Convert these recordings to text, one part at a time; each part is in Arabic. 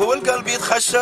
هو القلب يتخشى.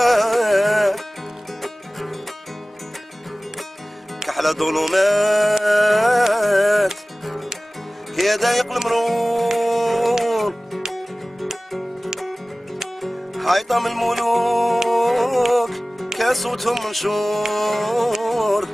كحلى ظلمات يا ضايق المرور. حيطم الملوك. كاسوتهم منشور.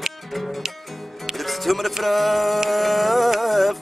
لبستهم رفراف.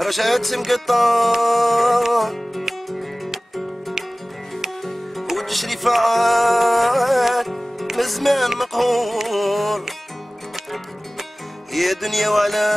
رجعت مقطع وجه عاد من زمان مقهور. يا دنيا وعلى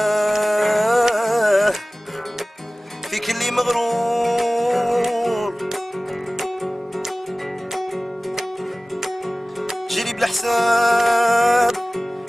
في كل مغرور. جري بالحساب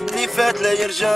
اللي فات لا يرجع.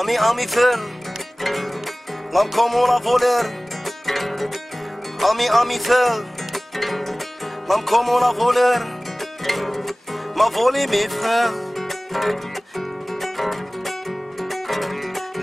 آمي آمي فين؟ لام كومون فولير. امي امي فين لام كومون فولير m'a volé mes frères.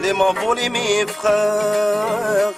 Les m'a volé mes frères.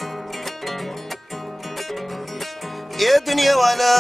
يا دنيا ولا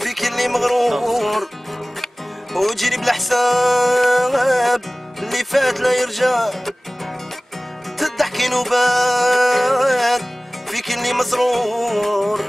فيك اللي مغرور وجري بالحساب اللي فات لا يرجع تضحكي نوبات فيك اللي مسرور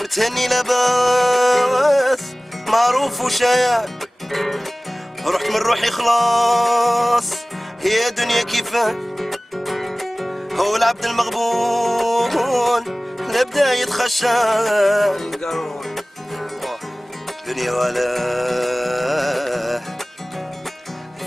متهني لاباس معروف وشايع. رحت من روحي خلاص هي دنيا كيفك هو العبد المغبون لبدا يتخشى. دنيا ولا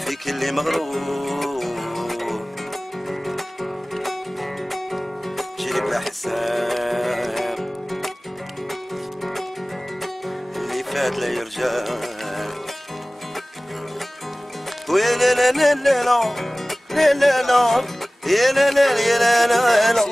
فيك اللي مغرور. الحساب اللي فات لا يرجع ويا لا لا لا لا لا لا لا يا لا لا يا لا لا لا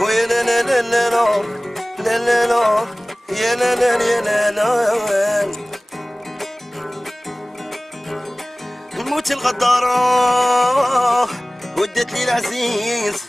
ويا لا لا لا لا لا لا لا لا يا لا لا يا لا لا الموت الغدارة ودت لي العزيز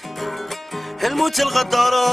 الموت الغدارة.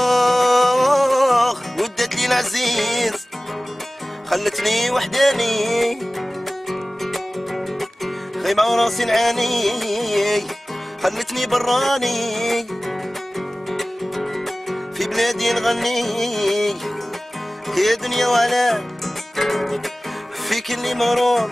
ودت لي العزيز خلتني وحداني. غيمة وراسي نعاني خلتني براني. في بلادي نغني يا دنيا ولا في كل مرور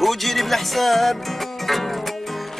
وجيري بالحساب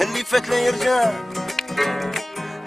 اللي فات لا يرجع.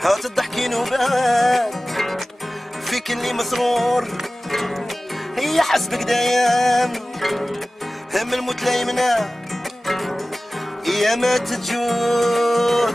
هات الضحكي نوبات في كل مسرور هي حسبك دايم هم الموت لا يمنع يا ما تجوز.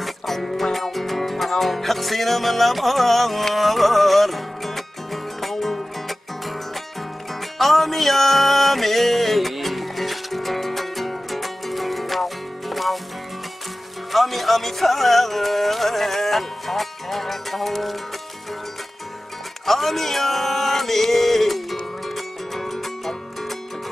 قصيرة من الأمار آمي آمي. آمي آمي فان آمي آمي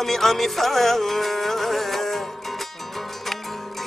آمي آمي فان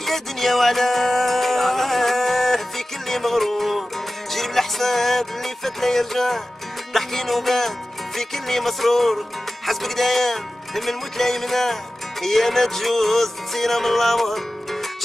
يا دنيا ولا في كل مغرور. جيب الحساب اللي فات لا يرجع. ضحكي نوبات في كل مسرور. حسبك دايم هم الموت لا يمنع. هي ما تجوز تصير من العمر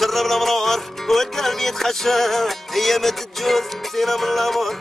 شرب الأمرار والقلب يتخشى. هي ما تجوز تصير من الامر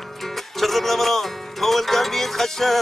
شرب الأمرار هو القلب يتخشى.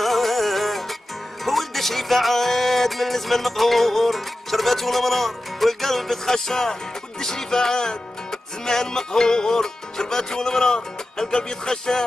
هو الدشري عاد من الزمن مقهور. شربت الأمرار والقلب يتخشى. والدشري عاد زمان مقهور. شربت الأمرار القلب يتخشى.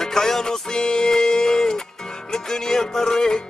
هكايا نصيب من الدنيا طريق.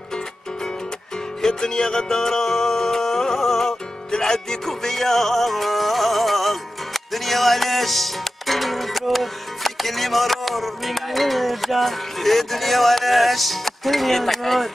يا الدنيا غدارة. تلعب بيكم فيا دنيا وعلاش؟ في كل مرور. يا دنيا وعلاش؟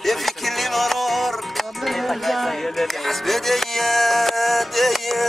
يا في كل مرور. حسب ديا ديا.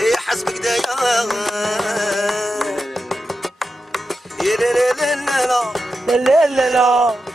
يا حسبك ديا. يا لا لا لا. لا لا لا لا.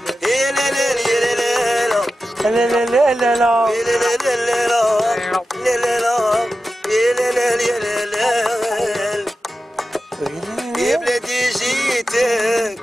يا بلادي جيتك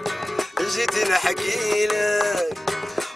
جيت نحكي لك.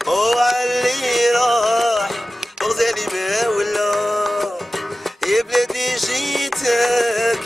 وعلي راح وغزالي ما ولا. يا بلادي جيتك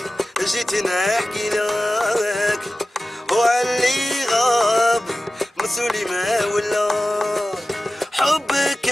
جيت نحكي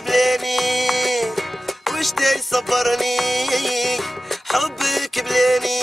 بلاني وش دا يصبرني حبك بلاني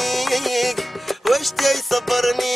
وش دا يصبرني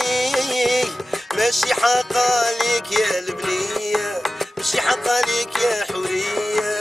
ماشي حق عليك يا البنية ماشي حق عليك يا حورية.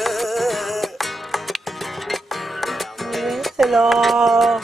لا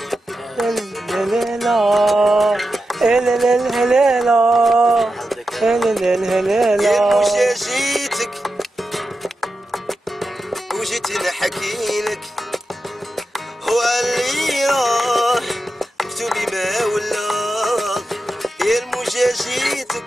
لا لا لا وجيت نحكي لك. هو اللي راح مكتوبي ما ولا. يا المشا جيتك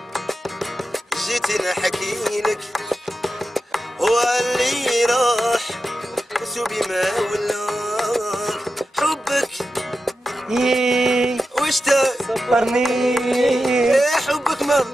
جيت نحكي لك. هو اللي راح مكتوبي ما ولا. حبك. وش تا؟ صبرني. إيه حبك ما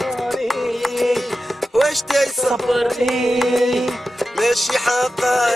واش تا يصبر صبرني ماشي حق عليك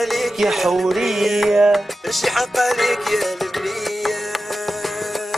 يا حورية شي حبة لك يا لبنية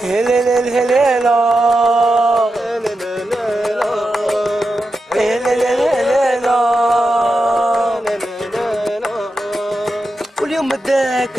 هلال الهلالا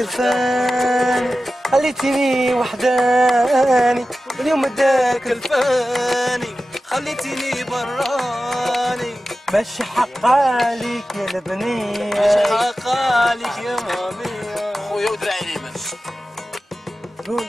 الفان خليتني وحداني اليوم داك الفاني خليتني براني باش حقا ليك البنية. باش حقا ليك يا مامي خويا ودراعي ليبان قول.